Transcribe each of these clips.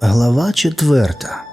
Глава четверта.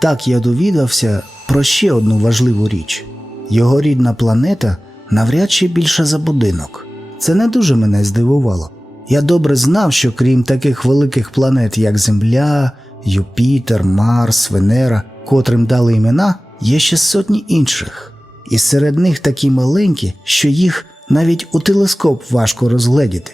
Так я довідався про ще одну важливу річ. Його рідна планета навряд чи більша за будинок. Це не дуже мене здивувало. Я добре знав, що крім таких великих планет, як Земля, Юпітер, Марс, Венера, котрим дали імена, є ще сотні інших. І серед них такі маленькі, що їх навіть у телескоп важко розгледіти.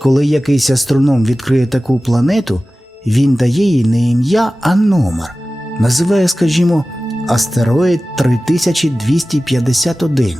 Коли якийсь астроном відкриє таку планету, він дає їй не ім'я, а номер. Називає, скажімо, астероїд 3251.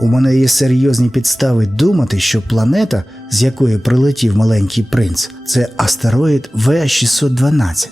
У мене є серйозні підстави думати, що планета, з якої прилетів маленький принц, це астероїд В612.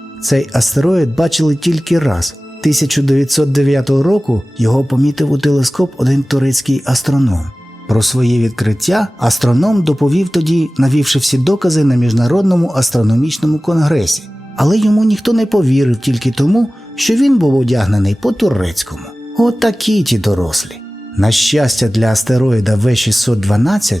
Цей астероїд бачили тільки раз. 1909 року його помітив у телескоп один турецький астроном. Про своє відкриття астроном доповів тоді, навівши всі докази на міжнародному астрономічному конгресі, але йому ніхто не повірив тільки тому, що він був одягнений по турецькому. От такі ті дорослі. На щастя, для астероїда В612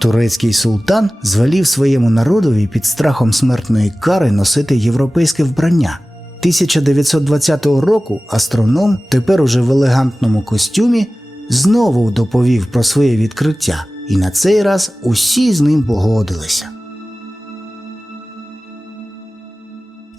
турецький султан звелів своєму народові під страхом смертної кари носити європейське вбрання. 1920 року астроном, тепер уже в елегантному костюмі, знову доповів про своє відкриття, і на цей раз усі з ним погодилися.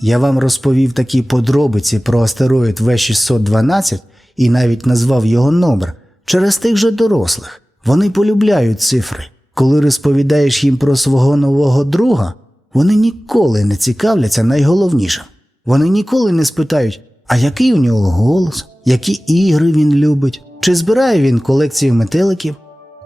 Я вам розповів такі подробиці про астероїд В612 і навіть назвав його номер через тих же дорослих. Вони полюбляють цифри. Коли розповідаєш їм про свого нового друга, вони ніколи не цікавляться найголовнішим. Вони ніколи не спитають, а який у нього голос, які ігри він любить, чи збирає він колекцію метеликів.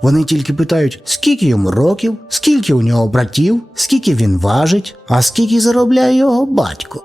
Вони тільки питають, скільки йому років, скільки у нього братів, скільки він важить, а скільки заробляє його батько.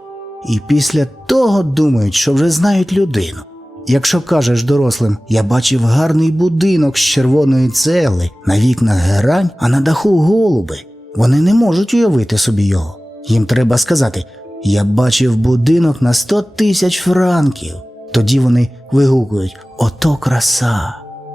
І після того думають, що вже знають людину. Якщо кажеш дорослим, я бачив гарний будинок з червоної цегли, на вікнах герань, а на даху голуби, вони не можуть уявити собі його. Їм треба сказати: я бачив будинок на 100 тисяч франків. Тоді вони вигукують Ото краса.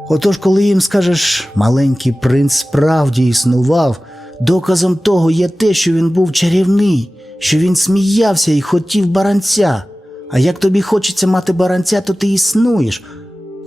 Отож, коли їм скажеш, маленький принц справді існував, доказом того є те, що він був чарівний, що він сміявся і хотів баранця. А як тобі хочеться мати баранця, то ти існуєш.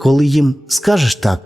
Коли їм скажеш так,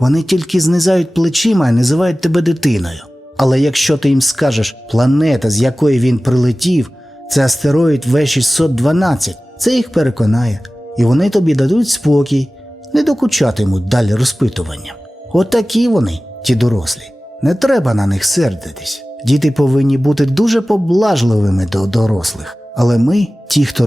вони тільки знизають плечима і називають тебе дитиною. Але якщо ти їм скажеш, планета, з якої він прилетів, це астероїд В612, це їх переконає, і вони тобі дадуть спокій, не докучатимуть далі розпитуванням. Отакі вони, ті дорослі. Не треба на них сердитись. Діти повинні бути дуже поблажливими до дорослих. Але ми, ті, хто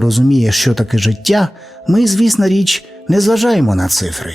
розуміє, що таке життя, ми, звісна річ, не зважаємо на цифри.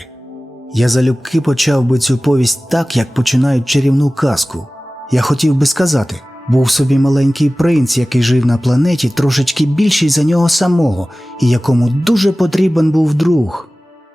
Я залюбки почав би цю повість так, як починають чарівну казку. Я хотів би сказати, був собі маленький принц, який жив на планеті трошечки більший за нього самого, і якому дуже потрібен був друг.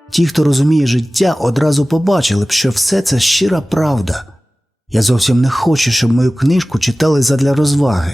Ті, хто розуміє життя, одразу побачили б, що все це щира правда. Я зовсім не хочу, щоб мою книжку читали задля розваги.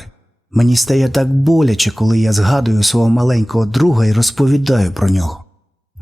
Мені стає так боляче, коли я згадую свого маленького друга і розповідаю про нього.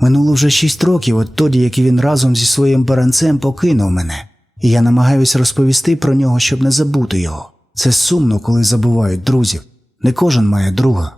Минуло вже шість років відтоді, як він разом зі своїм баранцем покинув мене, і я намагаюся розповісти про нього, щоб не забути його. Це сумно, коли забувають друзів. Не кожен має друга.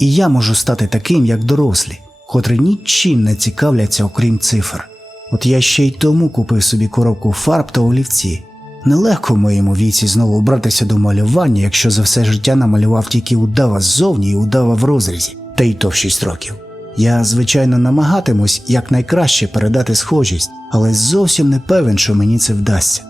І я можу стати таким, як дорослі, котрі нічим не цікавляться, окрім цифр. От я ще й тому купив собі коробку фарб та олівці. Нелегко в моєму віці знову братися до малювання, якщо за все життя намалював тільки удава ззовні і удава в розрізі, та й то в 6 років. Я, звичайно, намагатимусь якнайкраще передати схожість, але зовсім не певен, що мені це вдасться.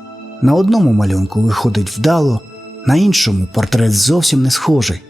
На одному малюнку виходить вдало, на іншому портрет зовсім не схожий.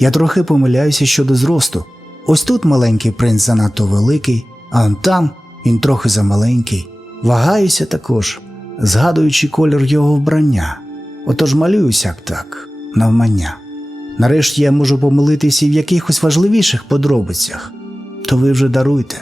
Я трохи помиляюся щодо зросту. Ось тут маленький принц занадто великий, а он там він трохи замаленький. Вагаюся також, згадуючи колір його вбрання. Отож малююся так, навмання. Нарешті я можу помилитися в якихось важливіших подробицях. То ви вже даруйте.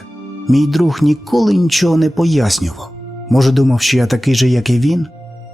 Мій друг ніколи нічого не пояснював. Може, думав, що я такий же, як і він,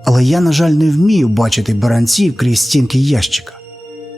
але я, на жаль, не вмію бачити баранців крізь стінки ящика.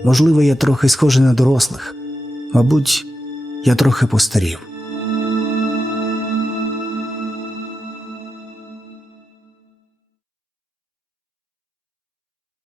Можливо, я трохи схожий на дорослих. Мабуть, я трохи постарів.